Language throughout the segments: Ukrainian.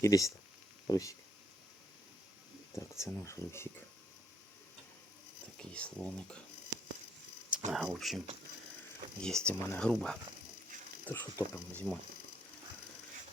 Іди сюди, Русик. Так, це наш Русик. Такий слоник. А, в общем, є у мене груба. То що топимо зимою.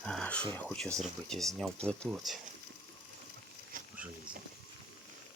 А, що я хочу зробити? Я зняв плиту от. Желізо.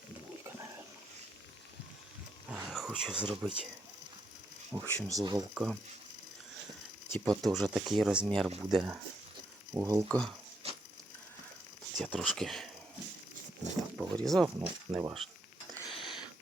Двойка, наверное. А, хочу зробити. В общем, з уголка. Типа теж такий розмір буде уголка. Я трошки не так повирізав, ну не важно.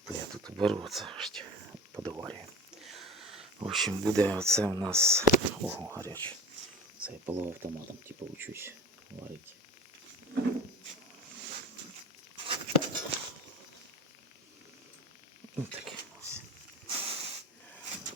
То я тут беру це ж подоварюю. В общем, буде оце у нас. Ого, гаряче. Це я полуавтоматом, типу, учусь варити. Ну таке ось.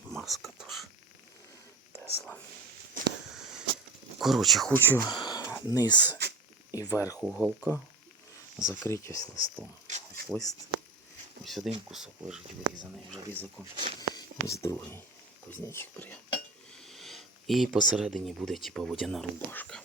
Маска теж. Тесла. Коротше, хочу низ і верх уголка закрити ось листом. Ось лист. Ось один кусок лежить вирізаний вже різаком. Ось другий. Кузнечик при. І посередині буде типу водяна рубашка.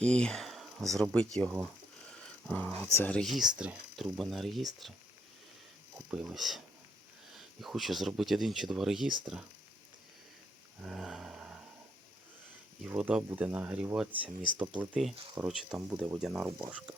І зробити його. Це регістри, труба на регістри. Купились. І хочу зробити один чи два регістри. І вода буде нагріватися місто плити. Коротше, там буде водяна рубашка.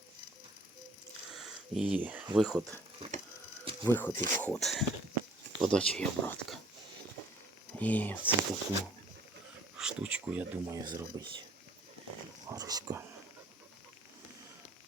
І виход, виход і вход. Подача і обратка. І це таку штучку, я думаю, зробити. Маруська.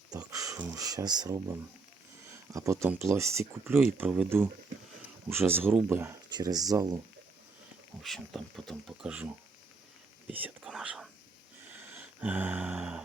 Так що зараз робимо. А потім пластик куплю і проведу вже з груби через залу. В общем, там потім покажу. Бесідка наша. Е,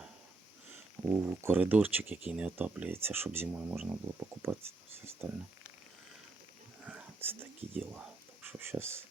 У коридорчик, який не отаплюється, щоб зимою можна було покупатися. Все остальне. Це такі діла. Так що зараз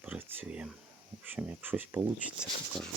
працюємо. В общем, як щось вийде, покажу.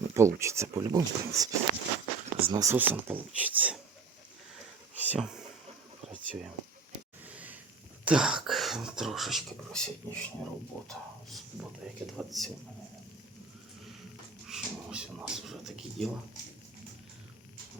Ну, получится по-любому, в принципі. З насосом получится. Все, працюємо. Так, трошечки про сьогоднішню роботу. Субота, яке 27. Що ось у нас вже такі діла.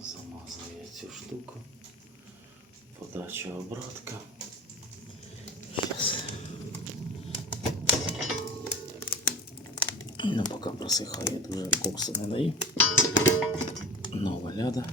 Замазую я цю штуку. Подача обратка. Сейчас. Ну, поки просихає, дуже коксу не даю. Нова ляда.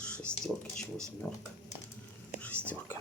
Шестерки чи восьмерка. Шестерка.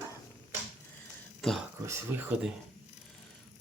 Так, ось виходи.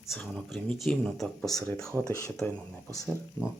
Це воно примітивно, так посеред хати, считай, ну не посеред, ну.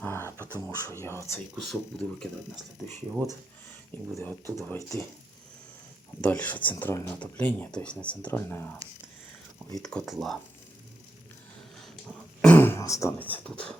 А, тому що я цей кусок буду викидати на следующий год і буде оттуда войти далі центральне отоплення, тобто не центральне, а від котла. Останеться тут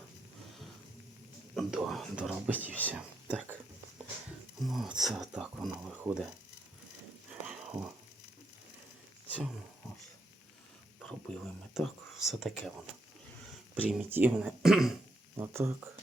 до, доробити і все. Так. Ну, це так воно виходить. О. Цьому ось. Пробили ми так. Все таке воно. Примітивне. Отак.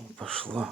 І пішло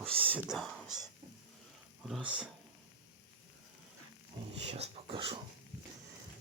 ось сюди. Ось. Раз. І зараз покажу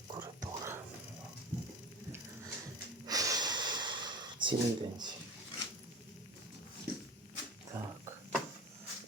коридор. Цілий день. Так.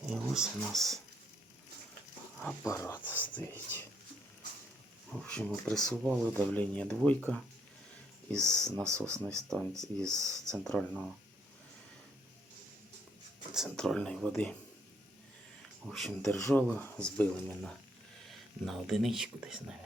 І ось у нас апарат стоїть. В общем, ми пресували давлення двойка із насосної станції, із центрального центральної води. В общем, держала, збили ми на, одиничку десь, мабуть.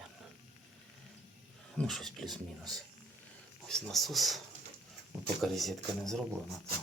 Ну, щось плюс-мінус. Ось насос. Ну, поки розетка не зроблена, то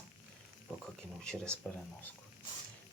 поки кинув через переноску.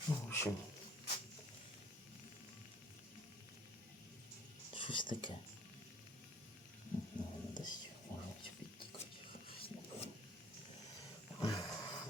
Ну, в общем. Пойму.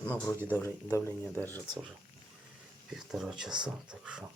Ну, вроді давле- давлення держиться вже півтора часа, так що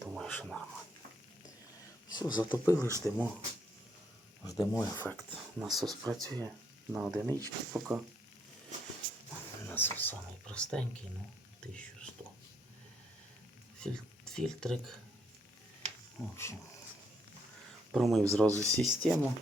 думаю, що нормально. Все, затопили, ждемо. Ждемо ефект. Насос працює на одиничці поки. Насос самий простенький, ну, 1100. Фільтрик. В общем, промив зразу систему.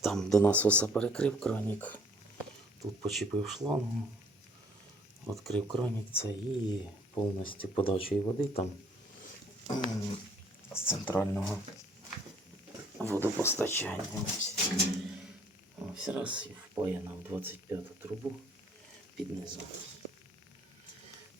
Там до насоса перекрив кранік. Тут почепив шлангу, відкрив кранік це і повністю подачею води там з центрального водопостачання. Ось. Раз і впаяна в 25 трубу під низом.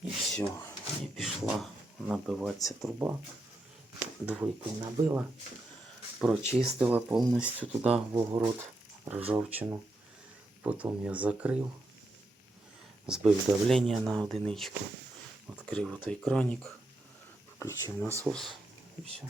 І все. І пішла набиватися труба. Двойкою набила, прочистила повністю туди в огород ржавчину. Потім я закрив, збив давлення на одиничку, відкрив отой краник, включив насос і все.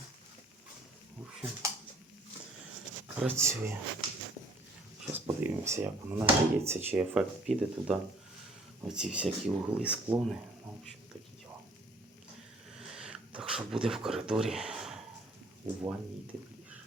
В общем, працює. Зараз подивимося, як воно нагріється, чи ефект піде туди. Оці всякі угли, склони. Ну, в общем. Так що буде в коридорі у ванні і тепліше.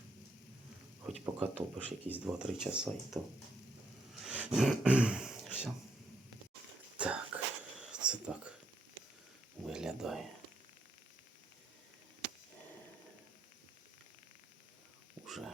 Хоч поки топиш якісь 2-3 часа і то. Все. Так, це так виглядає. Уже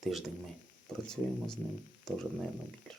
тиждень ми працюємо з ним, теж, мабуть, більше.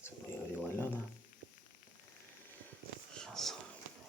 Це вигоріла ляна. Зараз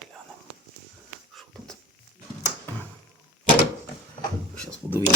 глянемо, що тут. Зараз буду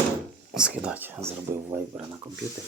скидати. Зробив вайбер на комп'ютері.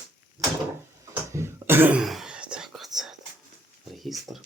Так, оце регістр.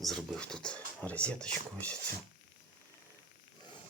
Зробив тут розеточку ось цю.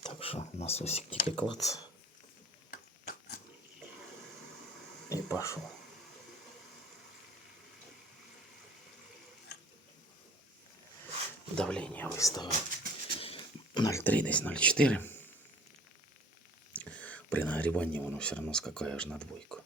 Так що насосик тільки клац. І пішов. Давлення виставив 0,3, десь 0,4. При нагріванні воно все одно скакає аж на двойку.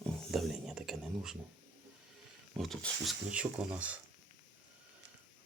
О, давлення таке не нужне. Ось тут спускничок у нас.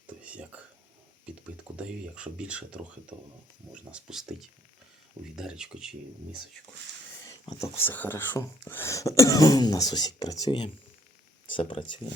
Тобто як підпитку даю, якщо більше трохи, то можна спустити у відеречко чи в мисочку. А так все хорошо. Насосик працює. Все працює.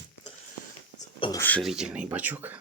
Розширительний бачок.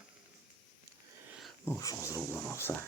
Ну, що зроблено все.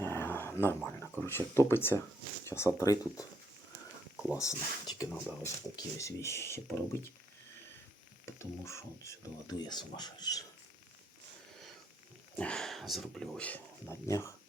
Е, Нормально. Коротше, топиться. Часа три тут класно. Тільки треба ось такі ось вещи ще поробити. Тому що от сюди водує сумасшедше. Ех, Зроблю ось на днях.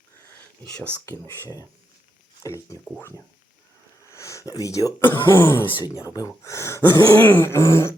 І зараз скину ще літню кухню. Відео сьогодні робив.